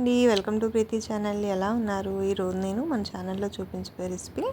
అండి. Welcome to Preethi channel. ఎలా ఉన్నారు? ఈరోజు నేను మన ఛానల్లో చూపించే రెసిపీ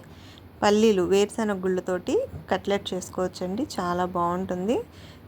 పల్లీలు వేరుశెనగ గుళ్ళతోటి కట్లెట్ చేసుకోవచ్చండి. చాలా బాగుంటుంది.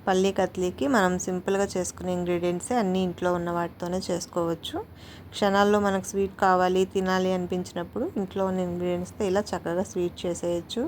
పల్లీ కత్లీకి మనం సింపుల్గా చేసుకునే ఇంగ్రీడియంట్సే అన్నీ ఇంట్లో ఉన్న వాటితోనే చేసుకోవచ్చు. క్షణాల్లో మనకు స్వీట్ కావాలి తినాలి అనిపించినప్పుడు ఇంట్లో ఉన్న ఇంగ్రీడియంట్స్తో ఇలా చక్కగా స్వీట్ చేసేయచ్చు.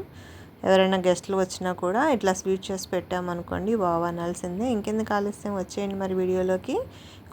ఎవరైనా గెస్ట్లు వచ్చినా కూడా ఇట్లా స్వీట్ చేసి పెట్టామనుకోండి బాగా అనాల్సిందే. ఇంకెందుకు ఆలస్యం? వచ్చేయండి మరి వీడియోలోకి.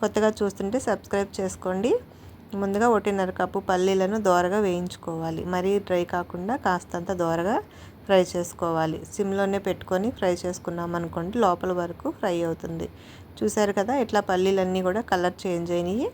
కొత్తగా చూస్తుంటే సబ్స్క్రైబ్ చేసుకోండి. ముందుగా ఒకటిన్నర కప్పు పల్లీలను దోరగా వేయించుకోవాలి. మరీ డ్రై కాకుండా కాస్తంత దోరగా ఫ్రై చేసుకోవాలి. సిమ్లోనే పెట్టుకొని ఫ్రై చేసుకున్నాం అనుకోండి లోపల వరకు ఫ్రై అవుతుంది. చూసారు కదా ఇట్లా పల్లీలన్నీ కూడా కలర్ చేంజ్ అయినాయి.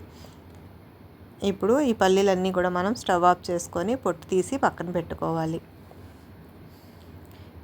ఇప్పుడు ఈ పల్లీలన్నీ కూడా మనం స్టవ్ ఆఫ్ చేసుకొని పొట్టు తీసి పక్కన పెట్టుకోవాలి.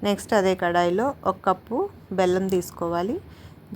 నెక్స్ట్ అదే కడాయిలో ఒక కప్పు బెల్లం తీసుకోవాలి.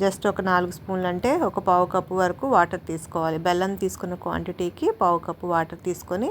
జస్ట్ ఒక నాలుగు స్పూన్లు అంటే ఒక పావు కప్పు వరకు వాటర్ తీసుకోవాలి. బెల్లం తీసుకున్న క్వాంటిటీకి పావు కప్పు వాటర్ తీసుకొని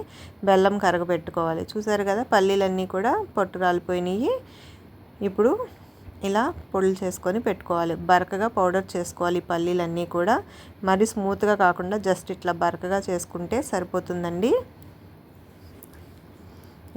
బెల్లం కరగబెట్టుకోవాలి. చూసారు కదా పల్లీలన్నీ కూడా పొట్టు రాలిపోయినాయి. ఇప్పుడు ఇలా పొడులు చేసుకొని పెట్టుకోవాలి. బరకగా పౌడర్ చేసుకోవాలి పల్లీలన్నీ కూడా. మరి స్మూత్గా కాకుండా జస్ట్ ఇట్లా బరకగా చేసుకుంటే సరిపోతుందండి.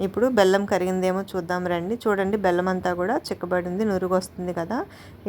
ఇప్పుడు బెల్లం కరిగిందేమో చూద్దాం రండి. చూడండి బెల్లం అంతా కూడా చిక్కబడింది నురుగు వస్తుంది కదా.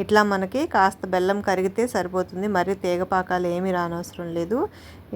ఇట్లా మనకి కాస్త బెల్లం కరిగితే సరిపోతుంది. మరి తీగపాకాలు ఏమీ రానవసరం లేదు.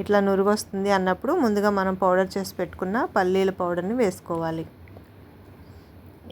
ఇట్లా నురుగు వస్తుంది అన్నప్పుడు ముందుగా మనం పౌడర్ చేసి పెట్టుకున్న పల్లీల పౌడర్ని వేసుకోవాలి.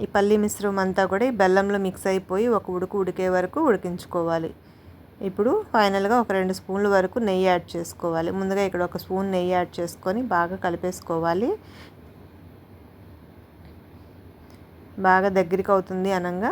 ఈ పల్లీ మిశ్రమం అంతా కూడా ఈ బెల్లంలో మిక్స్ అయిపోయి ఒక ఉడుకు ఉడికే వరకు ఉడికించుకోవాలి. ఇప్పుడు ఫైనల్గా ఒక రెండు స్పూన్ల వరకు నెయ్యి యాడ్ చేసుకోవాలి. ముందుగా ఇక్కడ ఒక స్పూన్ నెయ్యి యాడ్ చేసుకొని బాగా కలిపేసుకోవాలి. బాగా దగ్గరికి అవుతుంది అనగా.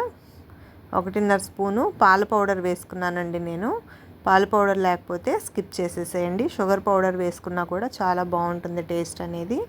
ఒకటిన్నర స్పూను పాల పౌడర్ వేసుకున్నానండి నేను. పాల పౌడర్ లేకపోతే స్కిప్ చేసేసేయండి. షుగర్ పౌడర్ వేసుకున్నా కూడా చాలా బాగుంటుంది టేస్ట్ అనేది.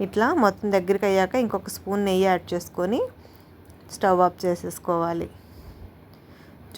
ఇట్లా మొత్తం దగ్గరికి అయ్యాక ఇంకొక స్పూన్ నెయ్యి యాడ్ చేసుకొని స్టవ్ ఆఫ్ చేసేసుకోవాలి.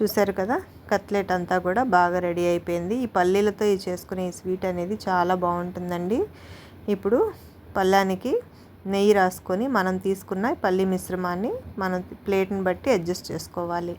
చూసారు కదా? కట్లెట్ అంతా కూడా బాగా రెడీ అయిపోయింది. ఈ పల్లీలతో ఈ చేసుకునే ఈ స్వీట్ అనేది చాలా బాగుంటుందండి. ఇప్పుడు పళ్ళానికి నెయ్యి రాసుకొని మనం తీసుకున్న పల్లి మిశ్రమాన్ని మనం ప్లేట్ని బట్టి అడ్జస్ట్ చేసుకోవాలి.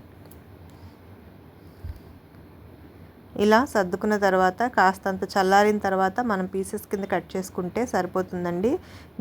ఇలా సర్దుకున్న తర్వాత కాస్తంత చల్లారిన తర్వాత మనం పీసెస్ కింద కట్ చేసుకుంటే సరిపోతుందండి.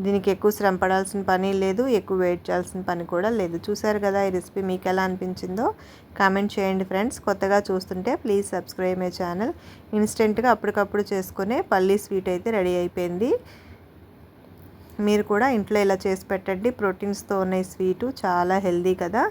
దీనికి ఎక్కువ శ్రమ పడాల్సిన పని లేదు ఎక్కువ వెయిట్ చేయాల్సిన పని కూడా లేదు. చూసారు కదా ఈ రెసిపీ మీకు ఎలా అనిపించిందో? కామెంట్ చేయండి ఫ్రెండ్స్. కొత్తగా చూస్తుంటే ప్లీజ్ సబ్స్క్రైబ్ మై ఛానల్. ఇన్స్టెంట్గా అప్పటికప్పుడు చేసుకునే పల్లీ స్వీట్ అయితే రెడీ అయిపోయింది. మీరు కూడా ఇంట్లో ఇలా చేసి పెట్టండి. ప్రోటీన్స్తో ఉన్న ఈ స్వీటు చాలా హెల్దీ కదా.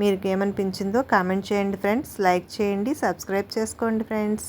మీకు ఏమనిపించిందో కామెంట్ చేయండి ఫ్రెండ్స్. లైక్ చేయండి సబ్స్క్రైబ్ చేసుకోండి ఫ్రెండ్స్.